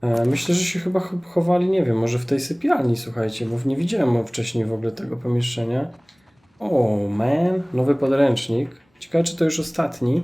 E, myślę, że się chyba ch- chowali, nie wiem, może w tej sypialni, słuchajcie, bo nie widziałem wcześniej w ogóle tego pomieszczenia. O, man, nowy podręcznik. Ciekawe, czy to już ostatni.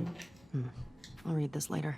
Later.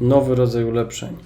Nowy rodzaj ulepszeń.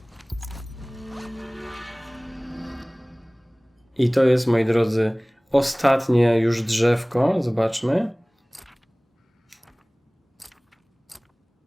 I to jest, moi drodzy, ostatnie już drzewko. Zobaczmy.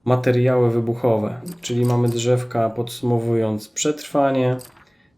Materiały wybuchowe, czyli mamy drzewka podsumowując przetrwanie,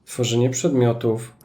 tworzenie przedmiotów,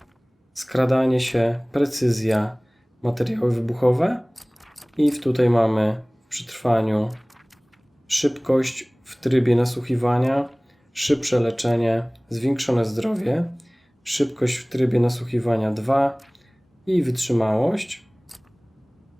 skradanie się, precyzja, materiały wybuchowe i tutaj mamy w przetrwaniu szybkość w trybie nasłuchiwania, szybsze leczenie, zwiększone zdrowie, szybkość w trybie nasłuchiwania 2 i wytrzymałość.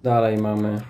Dalej mamy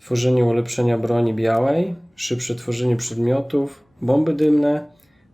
tworzenie ulepszenia broni białej, szybsze tworzenie przedmiotów, bomby dymne,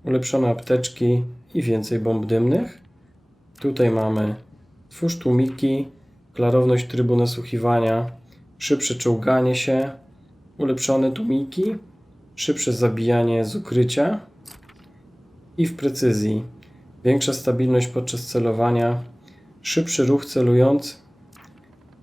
ulepszone apteczki i więcej bomb dymnych. Tutaj mamy twórz tłumiki, klarowność trybu nasłuchiwania, szybsze czołganie się, ulepszone tłumiki, szybsze zabijanie z ukrycia i w precyzji, większa stabilność podczas celowania, szybszy ruch celując,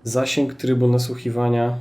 zasięg trybu nasłuchiwania,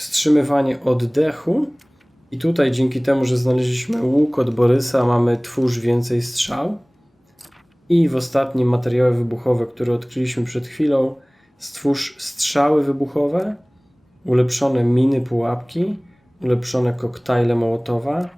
wstrzymywanie oddechu i tutaj dzięki temu, że znaleźliśmy łuk od Borysa, mamy twórz więcej strzał i w ostatnim materiały wybuchowe, które odkryliśmy przed chwilą, stwórz strzały wybuchowe, ulepszone miny pułapki, ulepszone koktajle Mołotowa,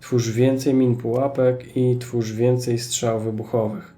twórz więcej min pułapek i twórz więcej strzał wybuchowych.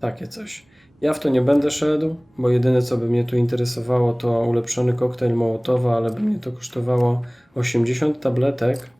Takie coś. Ja w to nie będę szedł, bo jedyne co by mnie tu interesowało to ulepszony koktajl Mołotowa, ale by mnie to kosztowało 80 tabletek.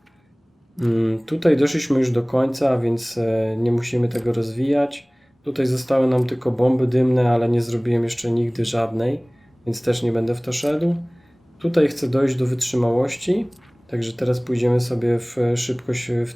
Mm, Tutaj doszliśmy już do końca, więc e, nie musimy tego rozwijać. Tutaj zostały nam tylko bomby dymne, ale nie zrobiłem jeszcze nigdy żadnej, więc też nie będę w to szedł. Tutaj chcę dojść do wytrzymałości, także teraz pójdziemy sobie w szybkość w,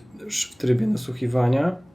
w trybie nasłuchiwania.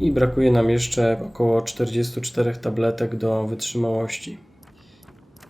I brakuje nam jeszcze około 44 tabletek do wytrzymałości.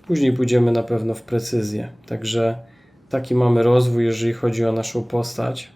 Później pójdziemy na pewno w precyzję. Także taki mamy rozwój, jeżeli chodzi o naszą postać.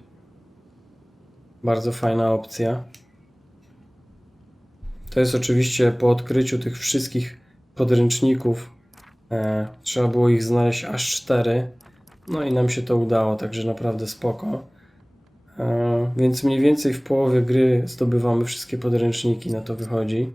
Bardzo fajna opcja. To jest oczywiście po odkryciu tych wszystkich podręczników. E, trzeba było ich znaleźć aż cztery. No i nam się to udało, także naprawdę spoko. E, więc mniej więcej w połowie gry zdobywamy wszystkie podręczniki, na to wychodzi.